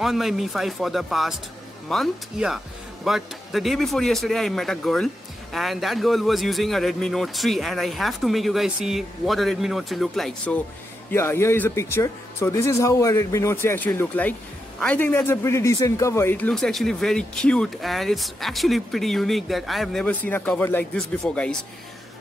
On my Mi 5 for the past month, yeah. But the day before yesterday I met a girl and that girl was using a Redmi Note 3 and I have to make you guys see what a Redmi Note 3 look like. So yeah, here is a picture. So this is how a Redmi Note 3 actually look like. I think that's a pretty decent cover. It looks actually very cute and it's actually pretty unique that I have never seen a cover like this before guys.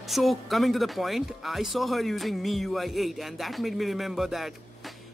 So coming to the point, I saw her using MIUI 8 and that made me remember that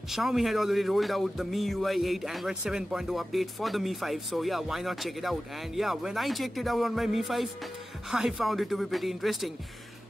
Xiaomi had already rolled out the MIUI 8 Android 7.0 update for the Mi 5 so yeah why not check it out? And yeah when I checked it out on my Mi 5 I found it to be pretty interesting.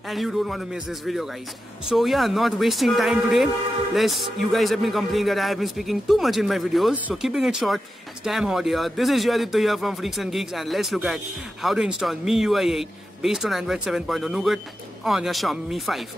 And you don't want to miss this video guys. So yeah not wasting time today. Let's you guys have been complaining that I have been speaking too much in my videos so keeping it short it's damn hot here. This is Jayaditya here from Freaks and Geeks and let's look at how to install MIUI 8 based on Android 7.0 Nougat on your Xiaomi Mi 5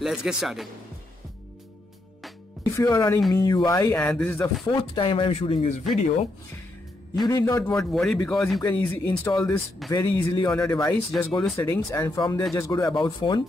let's get started if you are running MIUI and this is the fourth time I'm shooting this video you need not worry because you can easily install this very easily on your device. Just go to settings and from there just go to about phone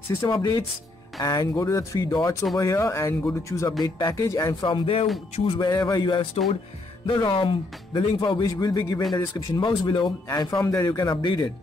system updates and go to the three dots over here and go to choose update package. And from there choose wherever you have stored the ROM the link for which will be given in the description box below. And from there you can update it.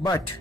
But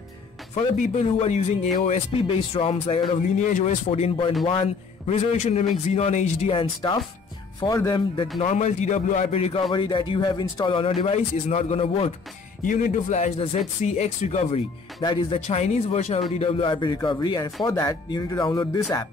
for the people who are using AOSP based ROMs like out of Lineage OS 14.1 Resurrection Remix, Xenon HD and stuff. For them, the normal TWRP recovery that you have installed on your device is not gonna work. You need to flash the ZCX recovery. That is the Chinese version of TWRP recovery and for that, you need to download this app,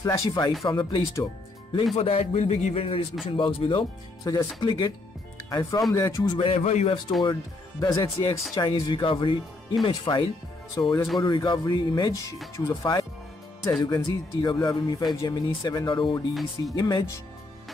Flashify from the Play Store. Link for that will be given in the description box below. So just click it and from there choose wherever you have stored the ZCX Chinese recovery image file. So just go to recovery image, choose a file. As you can see TWRP5 Gemini 7.0 DEC image.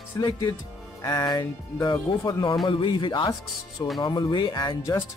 Select it and the go for the normal way if it asks. So normal way and just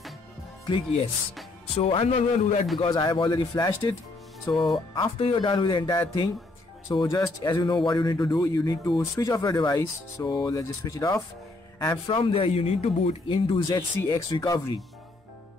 click yes. So I'm not going to do that because I have already flashed it. So after you're done with the entire thing so just as you know what you need to do you need to switch off your device. So let's just switch it off. And from there you need to boot into ZCX recovery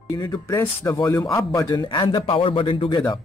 you need to press the volume up button and the power button together.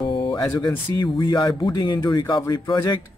So as you can see we are booting into recovery project.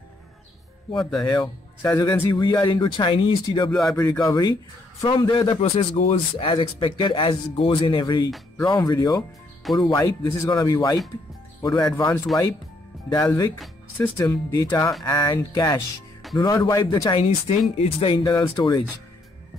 What the hell? So as you can see we are into Chinese TWRP recovery. From there the process goes as expected as goes in every ROM video. Go to wipe. This is gonna be wipe. Go to advanced wipe Dalvik system data and cache. Do not wipe the Chinese thing. It's the internal storage.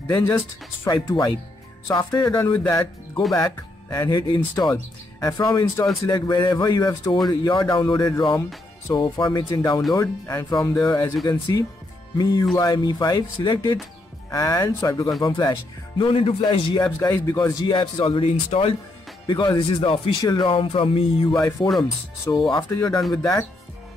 Then just swipe to wipe so after you're done with that go back and hit install. And from install select wherever you have stored your downloaded ROM. So from it's in download and from there as you can see MIUI Mi 5 select it and swipe to confirm flash. No need to flash GApps guys because GApps is already installed because this is the official ROM from MIUI forums. So after you're done with that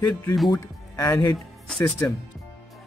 hit reboot and hit system.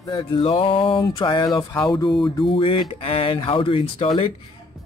That long trial of how to do it and how to install it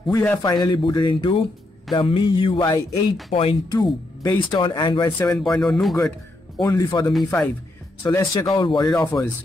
we have finally booted into the MIUI 8.2 based on Android 7.0 Nougat only for the Mi 5. So let's check out what it offers.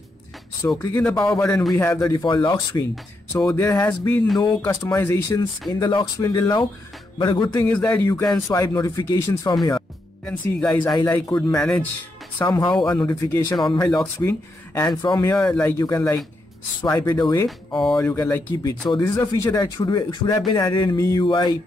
So clicking the power button we have the default lock screen. So there has been no customizations in the lock screen till now but the good thing is that you can swipe notifications from here. You can see guys I like could manage somehow a notification on my lock screen and from here like you can like swipe it away or you can like keep it. So this is a feature that should be should have been added in MIUI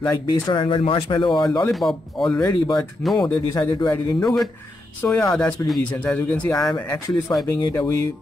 like based on Android Marshmallow or Lollipop already but no they decided to add it in Nougat. So yeah that's pretty decent as you can see I am actually swiping it away.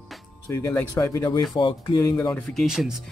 So you can like swipe it away for clearing the notifications.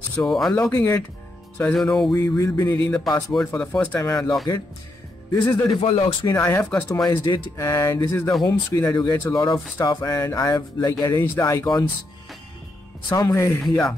So unlocking it. So as you know we will be needing the password for the first time I unlock it. This is the default lock screen. I have customized it and this is the home screen that you get. So a lot of stuff and I have like arranged the icons some way yeah.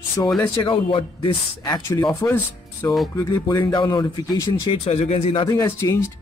So let's check out what this actually offers. So quickly pulling down notification shade so as you can see nothing has changed.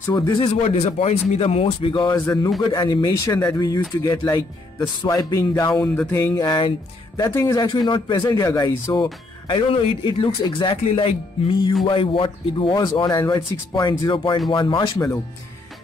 So this is what disappoints me the most because the nougat animation that we used to get like the swiping down the thing and that thing is actually not present here guys. So I don't know it, it looks exactly like MIUI what it was on Android 6.0.1 Marshmallow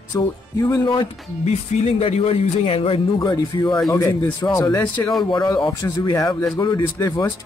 so you will not be feeling that you are using Android Nougat if you are okay. using this ROM. So let's check out what all options do we have. Let's go to display first.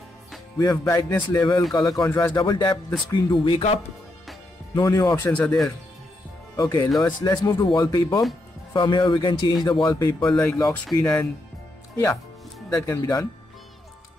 We have brightness level, color contrast. Double tap the screen to wake up. No new options are there. Okay, let's let's move to wallpaper. From here we can change the wallpaper like lock screen and yeah, that can be done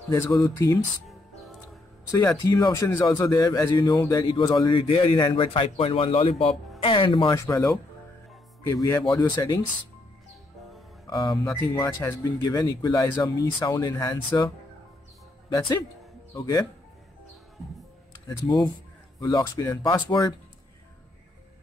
let's go to themes so yeah themes option is also there as you know that it was already there in android 5.1 lollipop and marshmallow okay we have audio settings. Um, nothing much has been given. Equalizer Mi sound enhancer. That's it. Okay. Let's move. To lock screen and password.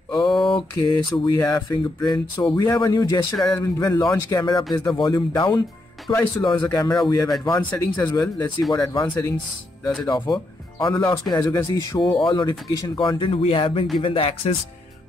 Okay so we have fingerprint. So we have a new gesture that has been given. Launch camera press the volume down. Twice to launch the camera we have advanced settings as well. Let's see what advanced settings does it offer. On the lock screen as you can see show all notification content. We have been given the access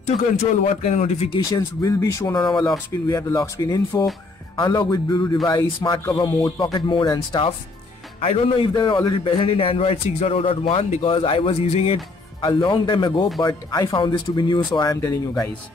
to control what kind of notifications will be shown on our lock screen we have the lock screen info unlock with bluetooth device smart cover mode pocket mode and stuff i don't know if they're already present in android 6.0.1 because i was using it a long time ago but I found this to be new so I am telling you guys.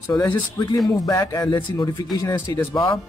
So let's just quickly move back and let's see notification and status bar.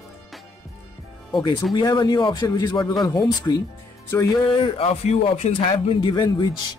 Okay so we have a new option which is what we call home screen. So here a few options have been given which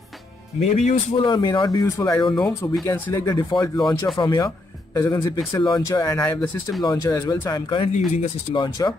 may be useful or may not be useful I don't know. So we can select the default launcher from here. As you can see pixel launcher and I have the system launcher as well so I'm currently using the system launcher.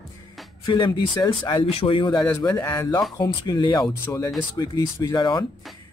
Fill empty cells I'll be showing you that as well and lock home screen layout. So let's just quickly switch that on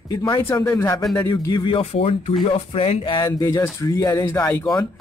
it might sometimes happen that you give your phone to your friend and they just rearrange the icon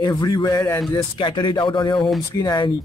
everywhere and just scatter it out on your home screen and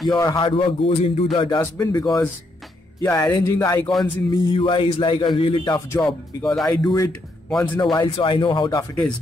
your hard work goes into the dustbin because yeah arranging the icons in MIUI is like a really tough job because I do it once in a while so I know how tough it is.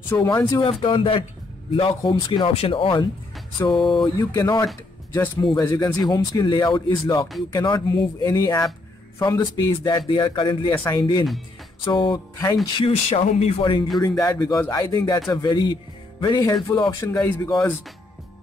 So once you have turned that lock home screen option on so you cannot just move. As you can see home screen layout is locked. You cannot move any app from the space that they are currently assigned in. So thank you Xiaomi for including that because I think that's a very very helpful option guys because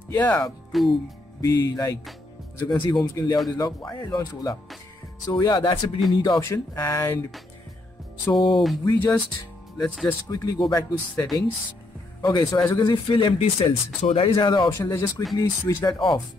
yeah to be like as you can see home screen layout is locked. Why I launched Ola? So yeah that's a pretty neat option. And so we just let's just quickly go back to settings. Okay so as you can see fill empty cells. So that is another option. Let's just quickly switch that off.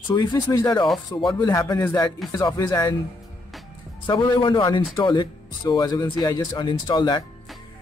So if we switch that off so what will happen is that if it's office and suppose I want to uninstall it so as you can see I just uninstall that.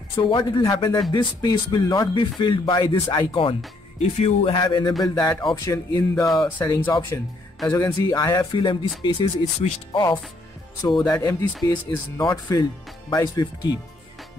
So what it will happen that this space will not be filled by this icon if you have enabled that option in the settings option as you can see I have fill empty spaces it's switched off so that empty space is not filled by SwiftKey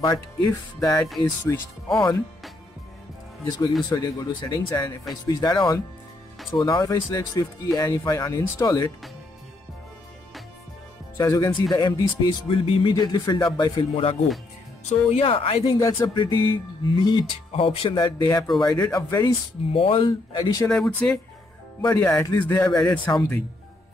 but if that is switched on just quickly so go to settings and if I switch that on so now if I select SwiftKey and if I uninstall it so as you can see the empty space will be immediately filled up by FilmoraGo. So yeah, I think that's a pretty neat option that they have provided. A very small addition I would say, but yeah, at least they have added something.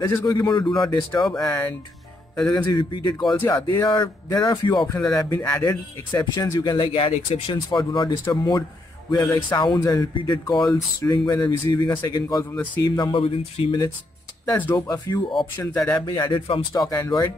Let's just quickly move to do not disturb and as you can see repeated calls. Yeah there are there are a few options that have been added. Exceptions you can like add exceptions for do not disturb mode. We have like sounds and repeated calls ring when receiving a second call from the same number within 3 minutes. That's dope. A few options that have been added from stock android.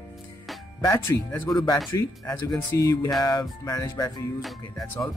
Battery. Let's go to battery. As you can see we have managed battery use. Okay that's all.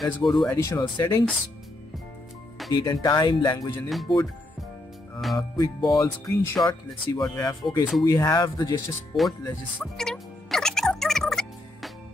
Let's go to additional settings date and time language and input uh, quick ball screenshot. Let's see what we have. Okay so we have the gesture support. Let's just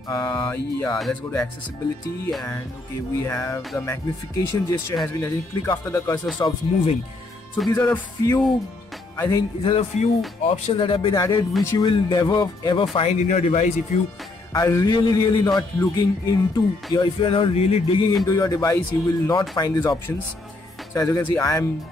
uh, yeah let's go to accessibility. And okay we have the magnification gesture has been added. Click after the cursor stops moving. So these are a few I think these are a few options that have been added which you will never ever find in your device if you are really really not looking into your if you are not really digging into your device you will not find these options so as you can see I am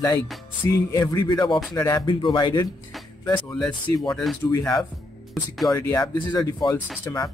like seeing every bit of option that have been provided. So let's see what else do we have. Security app. This is a default system app.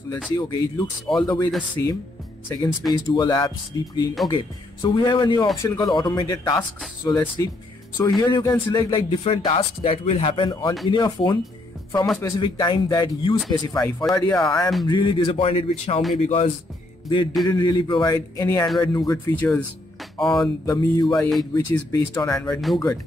So let's see. Okay it looks all the way the same. Second space dual apps deep clean. Okay so we have a new option called automated tasks. So let's see. So here you can select like different tasks that will happen on in your phone from a specific time that you specify. For but yeah i am really disappointed with xiaomi because they didn't really provide any android nougat features on the miui 8 which is based on android nougat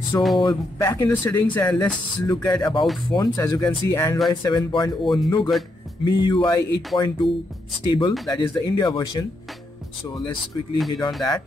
so back in the settings and let's look at about phones as you can see android 7.0 nougat miui 8.2 stable that is the india version so let's quickly hit on that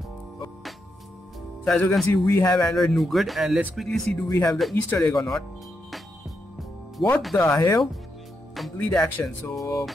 so as you can see we have Android Nougat and let's quickly see do we have the Easter egg or not. What the hell? Complete action. So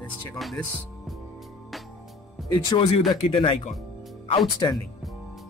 let's check on this. It shows you the kitten icon. Outstanding.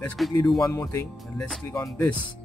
let's quickly do one more thing and let's click on this.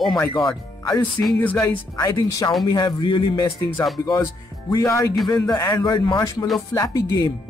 Oh my god. Are you seeing this guys? I think xiaomi have really messed things up because we are given the android marshmallow flappy game.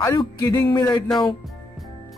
Are you kidding me right now?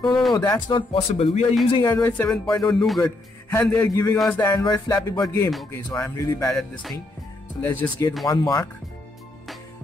No no no. That's not possible. We are using android 7.0 nougat and they're giving us the android flappy bird game. Okay so i'm really bad at this thing. So let's just get one mark.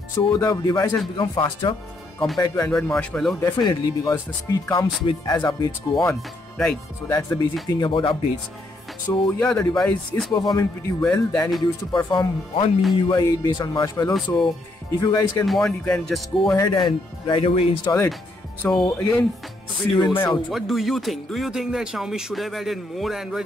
So the device has become faster compared to android marshmallow definitely because the speed comes with as updates go on right? So that's the basic thing about updates. So yeah the device is performing pretty well. Than it used to perform on MIUI 8 based on Marshmallow. So if you guys can want you can just go ahead and right away install it so again see you in my so outro. What do you think? Do you think that Xiaomi should have added more Android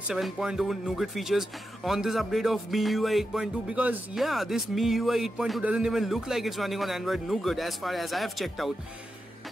7.0 Nougat features on this update of MIUI 8.2? Because yeah, this MIUI 8.2 doesn't even look like it's running on Android Nougat as far as I have checked out.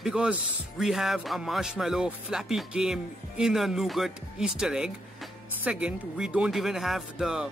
Because we have a Marshmallow Flappy game in a Nougat Easter egg Second, we don't even have the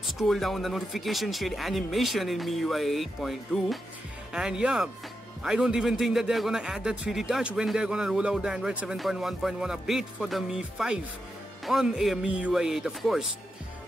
scroll down the notification shade animation in MIUI 8.2 and yeah I don't even think that they're gonna add the 3D touch when they're gonna roll out the Android 7.1.1 update for the Mi 5 on a MIUI 8 of course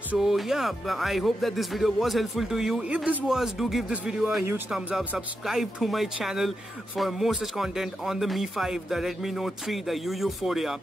so yeah I hope that this video was helpful to you if this was do give this video a huge thumbs up subscribe to my channel for more such content on the Mi 5 the Redmi Note 3 the UU4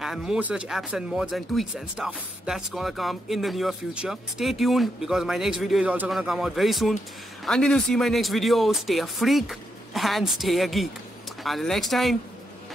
and more such apps and mods and tweaks and stuff that's gonna come in the near future. Stay tuned because my next video is also gonna come out very soon. Until you see my next video, stay a freak and stay a geek. Until next time,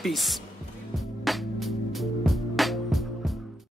peace.